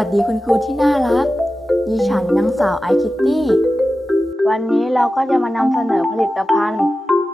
วัสดีคุณครูที่น่ารัก ดิฉันนางสาวไอคิตตี้ วันนี้เราก็จะมานำเสนอผลิตภัณฑ์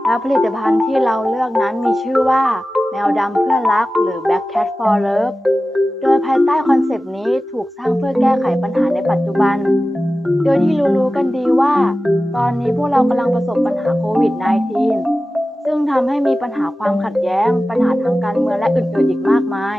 และผลิตภัณฑ์ที่เราเลือกนั้นมีชื่อว่า แมวดำเพื่อรัก หรือ Black Cat for Love โดยภายใต้คอนเซปต์นี้ถูกสร้างเพื่อแก้ไขปัญหาในปัจจุบัน โดยที่รู้ๆกันดีว่า ตอนนี้พวกเรากำลังประสบปัญหาโควิด -19 ซึ่งทำให้มีปัญหาความขัดแย้ง ปัญหาทางการเมืองและอื่นๆอีกมากมาย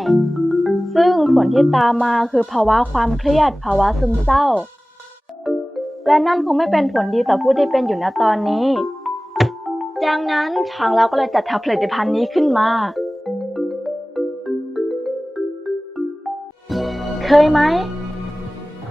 ซึ่งผลที่ตามมาคือภาวะความเครียด ภาวะซึมเศร้า และนั่นคงไม่เป็นผลดีต่อผู้ที่เป็นอยู่ณตอนนี้ดังนั้นทางเราก็เลยจัดทำผลิตภัณฑ์นี้ขึ้นมา เคยไหม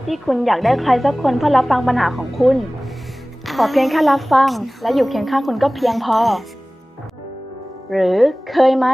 ที่คุณอยากได้ใครสักคนเพื่อรับฟังปัญหาของคุณ ขอเพียงแค่รับฟัง และอยู่เคียงข้างคุณก็เพียงพอ หรือเคยไหม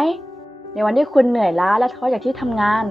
ในวันที่คุณเหนื่อยล้าและท้อจากที่ทำงาน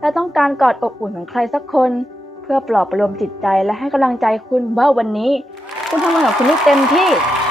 และต้องการกอดอบอุ่นของใครสักคน เพื่อปลอบประโลมจิตใจและให้กำลังใจคุณว่าวันนี้ คุณทำงานของคุณได้เต็มที่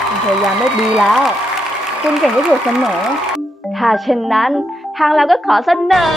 คุณพยายามได้ดีแล้ว คุณเก่งที่สุดเสมอถ้าเช่นนั้นทางเราก็ขอเสนอ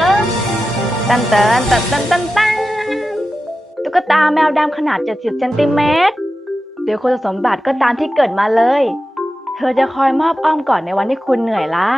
ตันเตันตันตันตันตันตุ๊กตาแมวดำขนาด 70เซนติเมตรโดยคุณสมบัติก็ตามที่เกิดมาเลย ธอจะคอยมอบอ้อมกอดในวันที่คุณเหนื่อยล้า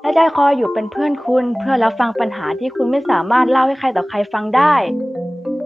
และได้คอยอยู่เป็นเพื่อนคุณเพื่อรับฟังปัญหาที่คุณไม่สามารถเล่าให้ใครต่อใครฟังได้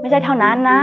ไม่ใช่เท่านั้นนะ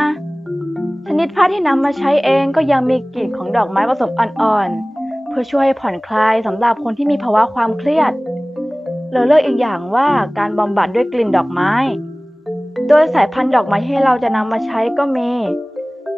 ชนิดผ้าที่นำมาใช้เองก็ยังมีกลิ่นของดอกไม้ผสมอ่อนๆ เพื่อช่วยผ่อนคลายสำหรับคนที่มีภาวะความเครียดหรือเลือกอีกอย่างว่าการบำบัดด้วยกลิ่นดอกไม้ โดยสายพันธุ์ดอกไม้ที่เราจะนำมาใช้ก็มี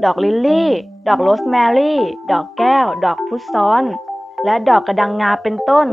ดอกลิลลี่ ดอกโรสแมรี่ ดอกแก้ว ดอกพุทซ้อน และดอกกระดังงาเป็นต้น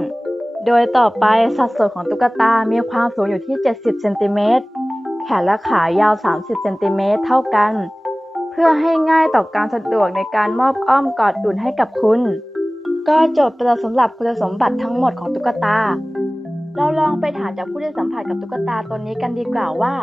โดยต่อไปสัดส่วนของตุ๊กตา มีความสูงอยู่ที่ 70เซนติเมตร แขนและขายาว 30เซนติเมตรเท่ากัน เพื่อให้ง่ายต่อการสะดวกในการมอบอ้อมกอดอุ่นให้กับคุณ ก็จบไปแล้วสำหรับคุณสมบัติทั้งหมดของตุ๊กตา เราลองไปถามจากผู้ที่สัมผัสกับตุ๊กตาตัวนี้กันดีกว่าว่า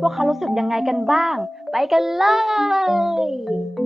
พวกเขารู้สึกยังไงกันบ้าง ไปกันเลย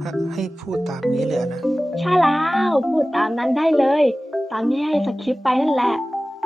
ให้ให้ให้พูดตามนี้เลยอะนะ ใช่แล้วพูดตามนั้นได้เลย ตามที่ให้สคริปต์ไปนั่นแหละ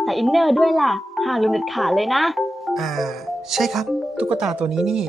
ใส่อินเนอร์ด้วยล่ะห้ามลืมเด็ดขาดเลยนะ อ่า ใช่ครับ ตุ๊กตาตัวนี้นี่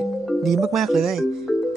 ดีมากๆเลย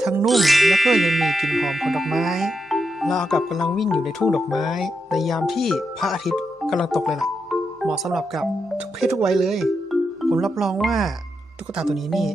ทั้งนุ่มแล้วก็ยังมีกลิ่นหอมของดอกไม้ราวกับกำลังวิ่งอยู่ในทุ่งดอกไม้ ในยามที่พระอาทิตย์กำลังตกเลยล่ะ เหมาะสำหรับกับทุกเพศทุกวัยเลย ผมรับรองว่าตุ๊กตาตัวนี้นี่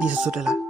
ดีสุดๆเลยล่ะอืม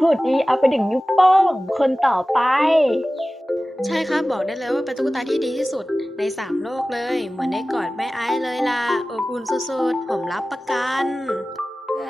พูดดีเอาไปดึงนิ้วโป้ง คนต่อไป ใช่ครับบอกได้เลยว่าเป็นตุ๊กตาที่ดีที่สุดในสามโลกเลย เหมือนได้กอดแม่ไอซ์เลยล่ะอบอุ่นสุดๆผมรับประกัน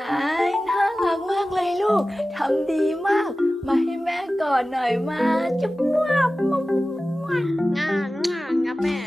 ไอ้น่ารักมากเลยลูกทำดีมาก มาให้แม่ก่อนหน่อยมาจุ๊บวับมุ้งง่าง่างับแม่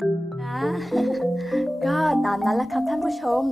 นะก็ตามนั้นแหละครับท่านผู้ชม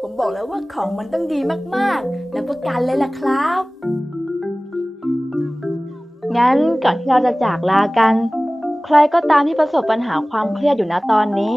ผมบอกแล้วว่าของมันต้องดีมากๆ แล้วประกันเลยล่ะครับ งั้นก่อนที่เราจะจากลากัน ใครก็ตามที่ประสบปัญหาความเครียดอยู่นะตอนนี้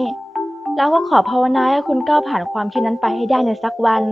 เราก็ขอภาวนาให้คุณก้าวผ่านความเครียดนั้นไปให้ได้ในสักวัน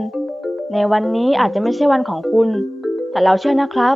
ในวันนี้อาจจะไม่ใช่วันของคุณ แต่เราเชื่อนะครับ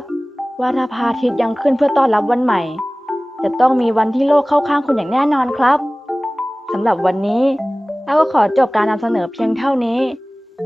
ว่าถ้าพาทิตย์ยังขึ้นเพื่อต้อนรับวันใหม่ จะต้องมีวันที่โลกเข้าข้างคุณอย่างแน่นอนครับสำหรับวันนี้เราก็ขอจบการนำเสนอเพียงเท่านี้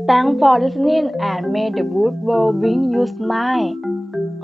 Thanks for listening and may the good world bring you smile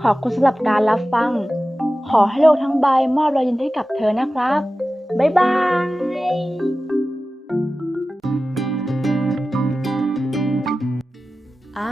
ขอบคุณสำหรับการรับฟัง ขอให้โลกทั้งใบมอบรอยยิ้มให้กับเธอนะครับ บ๊ายบายอ่า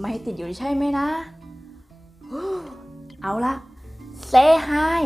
ไม่ติดอยู่ใช่ไหมนะ เอาละเซฮาย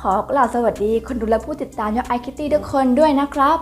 ขอกล่าวสวัสดีคนดูและผู้ติดตามยอดไอคิตตี้ทุกคนด้วยนะครับ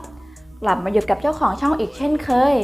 กลับมาอยู่กับเจ้าของช่องอีกเช่นเคย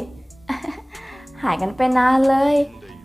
หายกันไปนานเลย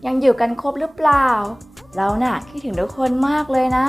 ยังอยู่กันครบหรือเปล่า เราน่ะคิดถึงทุกคนมากเลยนะ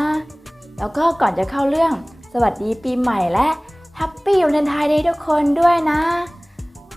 แล้วก็ก่อนจะเข้าเรื่องสวัสดีปีใหม่และแฮปปี้วันไทน์เดย์ทุกคนด้วยนะ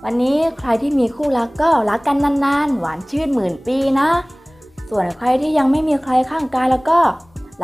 วันนี้ใครที่มีคู่รักก็รักกันนานๆ หวานชื่นหมื่นปีนะ ส่วนใครที่ยังไม่มีใครข้างกายแล้วก็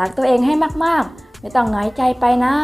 รักตัวเองให้มากๆ ไม่ต้องน้อยใจไปนะ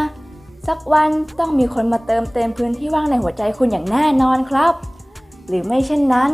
สักวันต้องมีคนมาเติมเต็มพื้นที่ว่างในหัวใจคุณอย่างแน่นอนครับ หรือไม่เช่นนั้น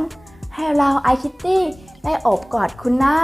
ให้เราไอคิตตี้ได้อบกอดคุณนะ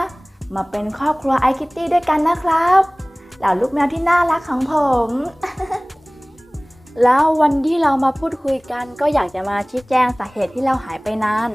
มาเป็นครอบครัวไอคิตตี้ด้วยกันนะครับเหล่าลูกแมวที่น่ารักของผม แล้ววันที่เรามาพูดคุยกันก็อยากจะมาชี้แจงสาเหตุที่เราหายไปนาน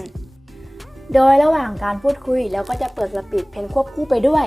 โดยระหว่างการพูดคุยเราก็จะเปิดสปีดเพนควบคู่ไปด้วย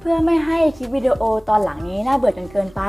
เพื่อไม่ให้คลิปวิดีโอตอนหลังนี้น่าเบื่อจนเกินไป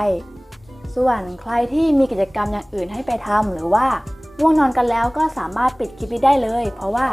ส่วนใครที่มีกิจกรรมอย่างอื่นให้ไปทำหรือว่าง่วงนอนกันแล้วก็สามารถปิดคลิปนี้ได้เลย เพราะว่า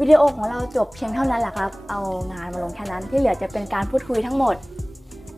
วิดีโอของเราจบเพียงเท่านั้นแหละครับ เอางานมาลงแค่นั้นที่เหลือจะเป็นการพูดคุยทั้งหมด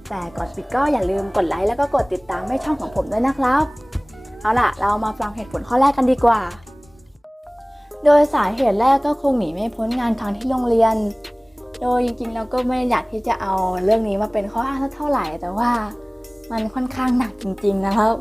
แต่ก่อนปิดก็อย่าลืมกดไลค์แล้วก็กดติดตามให้ช่องของผมด้วยนะครับ เอาล่ะ เรามาฟังเหตุผลข้อแรกกันดีกว่า โดยสาเหตุแรกก็คงหนีไม่พ้นงานครั้งที่โรงเรียน โดยจริงๆเราก็ไม่ได้อยากที่จะเอาเรื่องนี้มาเป็นข้ออ้างเท่าไหร่ แต่ว่ามันค่อนข้างหนักจริง ๆ นะครับ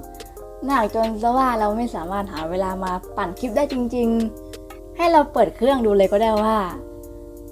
หนักจนซะว่าเราไม่สามารถหาเวลามาปั่นคลิปได้จริง ๆ ให้เราเปิดเครื่องดูเลยก็ได้ว่า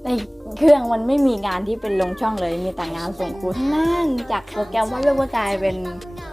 ในเครื่องมันไม่มีงานที่เป็นลงช่องเลยมีแต่งานส่งครูทั้งนั้นจากโปรแกรมวาดรูปก็กลายเป็น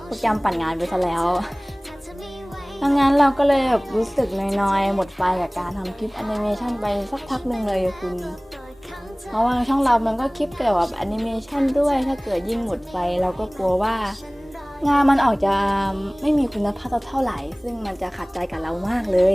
โปรแกรมปั่นงานไปซะแล้วดังนั้นเราก็เลยแบบรู้สึกน้อยๆ หมดไฟกับการทำคลิปแอนิเมชันไปสักพักหนึ่งเลยคุณ เพราะว่าช่องเรามันก็คลิปเกี่ยวกับแอนิเมชันด้วย ถ้าเกิดยิ่งหมดไฟเราก็กลัวว่า งานมันออกจะไม่มีคุณภาพเท่าไหร่ ซึ่งมันจะขัดใจกับเรามากเลย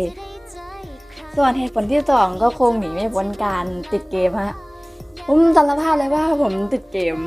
ส่วนเหตุผลที่สองก็คงหนีไม่พ้นการติดเกมฮะผมสารภาพเลยว่าผมติดเกม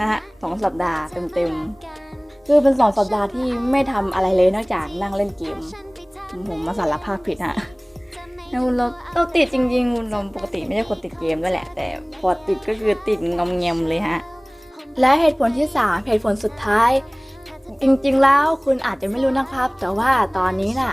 นะฮะสองสัปดาห์เต็มๆคือเป็นสองสัปดาห์ที่ไม่ทำอะไรเลยนอกจากนั่งเล่นเกม ผมมาสารภาพผิดฮะแล้วเราเราติดจริงๆเราปกติไม่ใช่คนติดเกมด้วยแหละ แต่พอติดก็คือติดงอมแงมเลยฮะและเหตุผลที่ 3 เหตุผลสุดท้าย จริงๆแล้วคุณอาจจะไม่รู้นะครับแต่ว่าตอนนี้น่ะ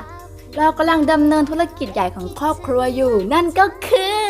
เรากำลังดำเนินธุรกิจใหญ่ของครอบครัวอยู่ นั่นก็คือ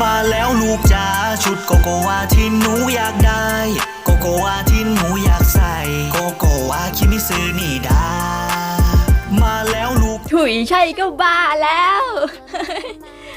มาแล้วลูกจ๋าชุดโกโกวาที่หนูอยากได้ โกโกวาที่หนูอยากใส่ โกโกวาคิมิซึนี่ดามาแล้วลูกถุยใช่ก็บ้าแล้ว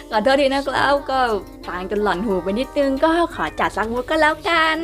ขอโทษทีนะครับก็ฟังจนหล่อนหูไปนิดนึงก็ขอจัดสักมุกก็แล้วกัน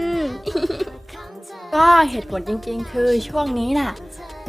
ก็เหตุผลจริงๆ คือช่วงนี้น่ะ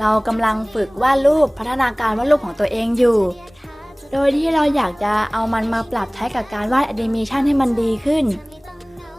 เรากำลังฝึกวาดรูปพัฒนาการวาดรูปของตัวเองอยู่ โดยที่เราอยากจะเอามันมาปรับใช้กับการวาดแอนิเมชันให้มันดีขึ้น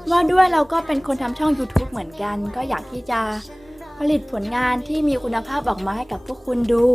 ว่าด้วยเราก็เป็นคนทำช่อง YouTube เหมือนกัน ก็อยากที่จะผลิตผลงานที่มีคุณภาพออกมาให้กับพวกคุณดู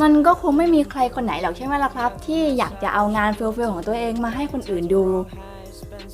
มันก็คงไม่มีใครคนไหนหรอกใช่ไหมล่ะครับ ที่อยากจะเอางานเฟลๆของตัวเองมาให้คนอื่นดู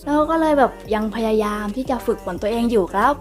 เราก็เลยแบบยังพยายามที่จะฝึกฝนตัวเองอยู่ครับ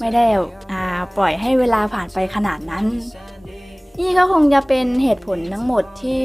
ไม่ได้ปล่อยให้เวลาผ่านไปขนาดนั้น นี่ก็คงจะเป็นเหตุผลทั้งหมดที่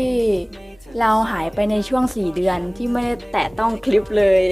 เราหายไปในช่วง 4 เดือนที่ไม่ได้แตะต้องคลิปเลย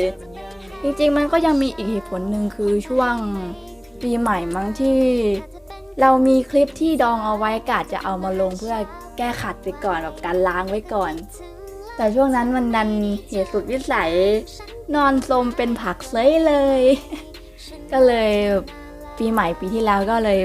จริงๆมันก็ยังมีอีกเหตุผลหนึ่งคือช่วงปีใหม่มั้งที่ เรามีคลิปที่ดองเอาไว้กาจะเอามาลงเพื่อแก้ขัดไปก่อนแบบการล้างไว้ก่อน แต่ช่วงนั้นมันดันเหตุสุดวิสัย นอนสมเป็นผักเซยเลย ก็เลย ปีใหม่ปีที่แล้วก็เลย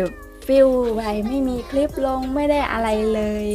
ฟิลไปไม่มีคลิปลงไม่ได้อะไรเลย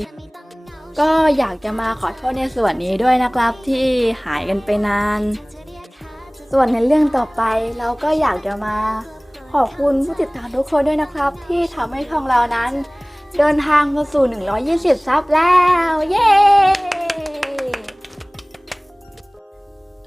ก็อยากจะมาขอโทษในส่วนนี้ด้วยนะครับที่หายกันไปนาน ส่วนในเรื่องต่อไปเราก็อยากจะมาขอบคุณผู้ติดตามทุกคนด้วยนะครับ ที่ทำให้ช่องเรานั้น เดินทางมาสู่ 120 ซับแล้ว เย้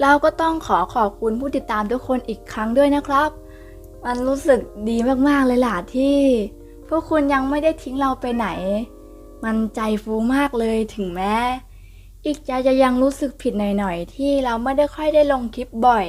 เราก็ต้องขอขอบคุณผู้ติดตามทุกคนอีกครั้งด้วยนะครับ มันรู้สึกดีมากๆเลยล่ะที่พวกคุณยังไม่ได้ทิ้งเราไปไหน มันใจฟูมากเลยถึงแม้อีกใจจะยังรู้สึกผิดหน่อยๆ ที่เราไม่ได้ค่อยได้ลงคลิปบ่อย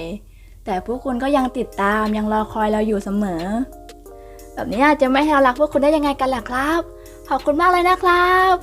แต่พวกคุณก็ยังติดตามยังรอคอยเราอยู่เสมอ แบบนี้จะไม่ให้เรารักพวกคุณได้ยังไงกันล่ะครับ ขอบคุณมากเลยนะครับ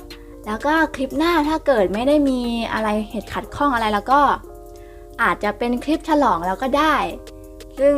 แล้วก็คลิปหน้าถ้าเกิดไม่ได้มีอะไรเหตุขัดข้องอะไรแล้วก็ อาจจะเป็นคลิปฉลองแล้วก็ได้ ซึ่ง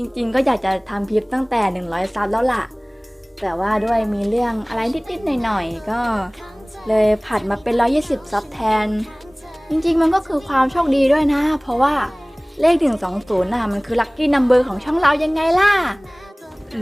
จริงๆ ก็อยากจะทำคลิปตั้งแต่ 100 ซับแล้วล่ะ แต่ว่าด้วยมีเรื่องอะไรนิดๆหน่อยๆ ก็เลยผัดมาเป็น 120 ซับแทน จริงๆ มันก็คือความโชคดีด้วยนะ เพราะว่าเลข 120น่ะมันคือลัคกี้นัมเบอร์ของช่องเรายังไงล่ะ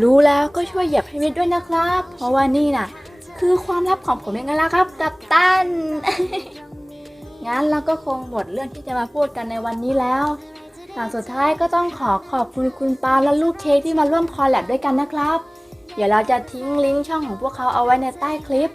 รู้แล้วก็ช่วยเหยียบให้มิดด้วยนะครับ เพราะว่านี่น่ะ คือความลับของผมยังไงล่ะครับ กัปตันงั้นเราก็คงหมดเรื่องที่จะมาพูดกันในวันนี้แล้ว แต่สุดท้ายก็ต้องขอขอบคุณคุณปาและลูกเค้กที่มาร่วมคอลแลบด้วยกันนะครับ เดี๋ยวเราจะทิ้งลิงก์ช่องของพวกเขาเอาไว้ในใต้คลิป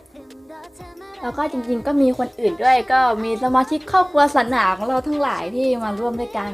แล้วก็จริงๆ ก็มีคนอื่นด้วยก็มีสมาชิกครอบครัวสันหนาของเราทั้งหลายที่มาร่วมด้วยกัน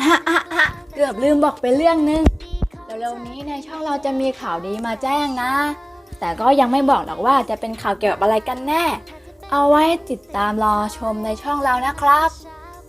อะอะอะเกือบลืมบอกไปเรื่องนึงเร็วๆนี้ในช่องเราจะมีข่าวดีมาแจ้งนะ แต่ก็ยังไม่บอกหรอกว่าจะเป็นข่าวเกี่ยวกับอะไรกันแน่ เอาไว้ติดตามรอชมในช่องเรานะครับ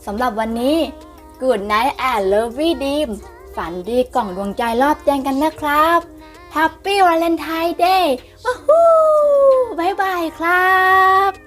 สำหรับวันนี้ Good Night and Lovely Dream ฝันดีกล่องดวงใจรอบแจ้งกันนะครับ Happy Valentine Day ว้าวบ๊ายบายครับ